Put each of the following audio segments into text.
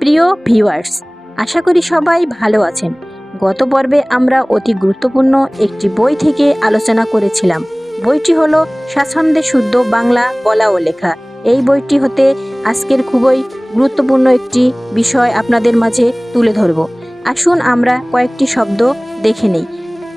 প্রিয় ভিউয়ার্স, আশা করি সবাই ভালো আছেন। গত পর্বে আমরা অতি গুরুত্বপূর্ণ একটি বই থেকে আলোচনা করেছিলাম। বইটি হলো স্বাচ্ছন্দ্যে শুদ্ধ বাংলা বলা ও লেখা। এই বইটি হতে আজকের খুবই গুরুত্বপূর্ণ একটি বিষয় আপনাদের মাঝে তুলে ধরব। আসুন আমরা কয়েকটি শব্দ দেখে নেই।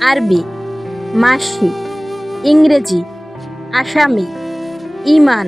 আরবি, মাসি, ইংরেজি, আসামি, ইমান,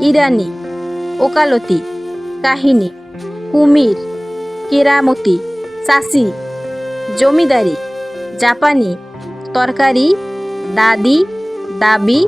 ইরানি, ওকালতি, কাহিনী। কুমির, কেরামতি, চাষি, জমিদারি, জাপানি, তরকারি, দাদি, দাবি,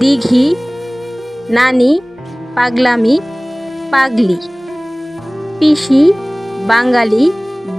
দিঘি, নানি, পাগলামি, পাগলি। পিসি, বাঙালি,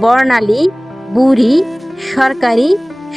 বর্ণালী, বুড়ি, সরকারি,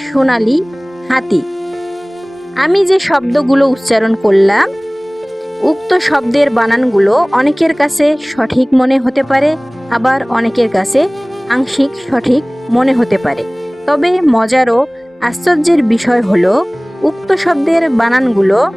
সোনালি, হাতি। আমি যে শব্দগুলো উচ্চারণ করলাম উক্ত শব্দের বানানগুলো অনেকের কাছে সঠিক মনে হতে পারে, আবার অনেকের কাছে আংশিক সঠিক মনে হতে পারে। তবে মজার ও আশ্চর্যের বিষয় হলো, উক্ত শব্দের বানানগুলো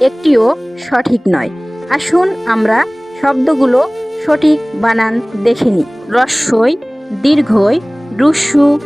একটিও সঠিক নয়। আসুন আমরা শব্দগুলো সঠিক বানান দেখে নিই। রস্যই দীর্ঘই রুসু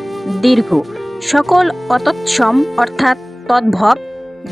দীর্ঘ। সকল অতৎসম অর্থাৎ তদ্ভব,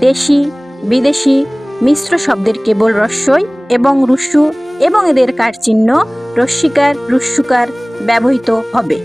দেশি, বিদেশি মিশ্র শব্দের কেবল রস্যই এবং রুসু এবং এদের কারচিহ্ন রস্যিকার রুস্যুকার ব্যবহৃত হবে।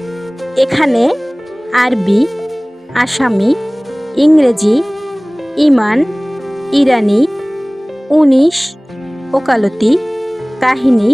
এখানে আরবি, আসামি, ইংরেজি, ইমান, ইরানি, উনিশ, ওকালতি, কাহিনী,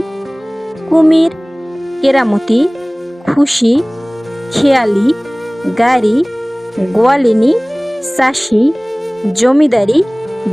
কুমির, কেরামতি, খুশি, খেয়ালি, গাড়ি, গোয়ালিনী সাশি জমিদারি,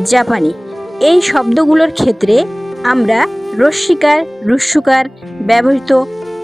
জাপানি। এই শব্দগুলোর ক্ষেত্রে আমরা রস্যিকার রুস্যুকার ব্যবহৃত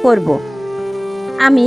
করব। আমি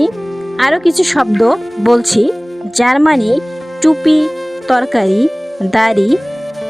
আরও কিছু শব্দ বলছি। জার্মানি, টুপি, তরকারি, দাড়ি,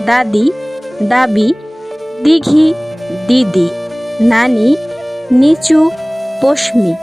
দাদি, দাবি, দিঘি, দিদি, নানি, নিচু, পশমি,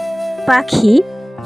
পাখি,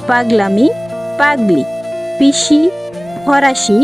পাগলামি, পাগলি, পিসি, ফরাসি,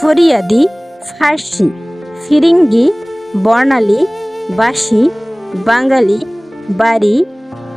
ফরিয়াদি, ফার্সি, ফিরিঙ্গি বর্ণালী বাসি বাঙালি, বাড়ি,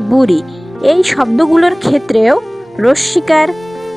বুড়ি। এই শব্দগুলোর ক্ষেত্রেও রস্যিকার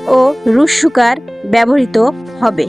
ও রুস্যুকার ব্যবহৃত হবে।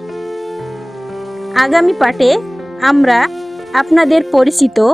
আগামী পাঠে আমরা আপনাদের পরিচিত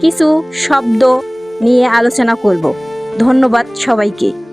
কিছু শব্দ নিয়ে আলোচনা করব। ধন্যবাদ সবাইকে।